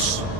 starts.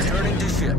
Returning to ship.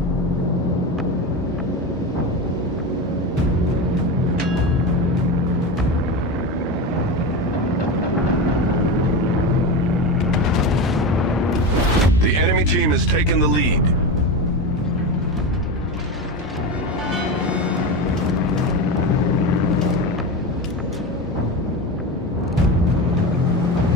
The enemy team has taken the lead.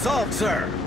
solved, sir.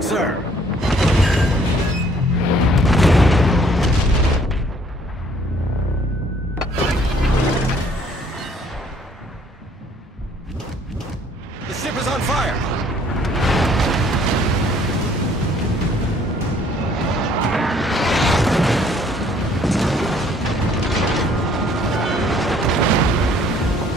Sir.